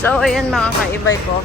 So, ayan mga kaibay ko.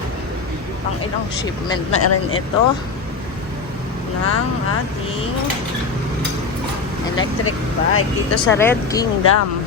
Pang ilang shipment na rin ito ng ating electric bike dito sa Red Kingdom.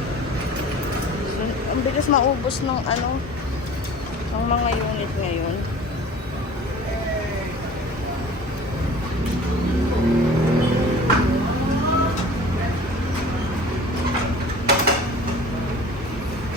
So, ang bilis maubos ng ano ng mga unit ngayon.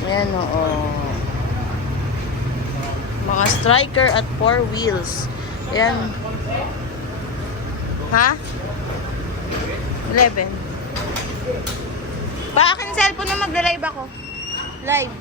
Ayan oo. Mga striker at four wheels. Ayan. Ha? 11. Ba, akin cellphone na magla-live ako. Live.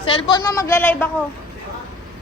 Cellphone mo magla-live ako.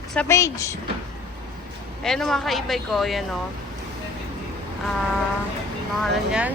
Sa page. Ayan ang mga kaibay ko. Ayan o. Ah, pangalan yan.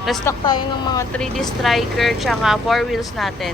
Restock tayo ng mga 3D striker tsaka 4 wheels natin.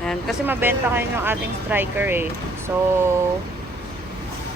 Ayan, kasi mabenta kayo ng ating striker eh. So,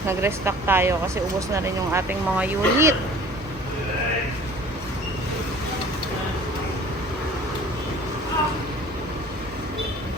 nag-restock tayo kasi ubos na rin yung ating mga unit.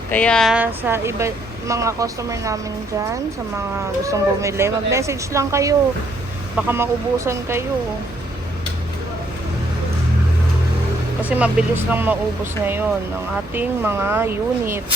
Kaya sa iba mga customer namin dyan, sa mga gustong bumili, mag-message lang kayo. Baka maubusan kayo. Kasi mabilis lang maubos ngayon ng ating mga unit.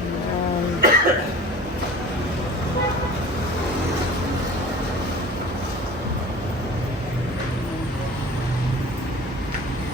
Ayan.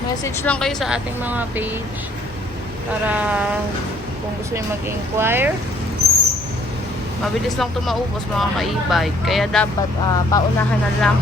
Message lang kayo sa ating mga page para kung gusto nyo mag-inquire. Mabilis lang tumaubos mga ka-e-bike. Kaya dapat ah, paunahan na lang.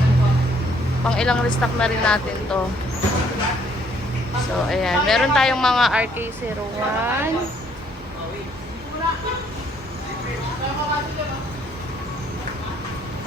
Pang ilang restock na rin natin to. So, ayan. Meron tayong mga RK01.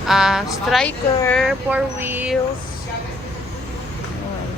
Ah, striker, four wheels. Ayan. Ayan.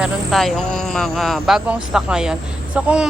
Meron tayong mga bagong stock ngayon. So kung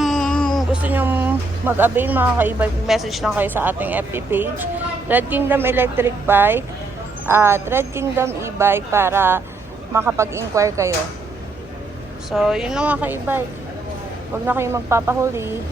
gusto nyo mag-avail mga kaibay, message lang kayo sa ating FB page. Red Kingdom Electric Bike at Red Kingdom e-bike para makapag-inquire kayo. So, yun lang mga kaibay. Huwag na kayong magpapahuli.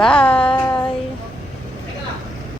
Bye!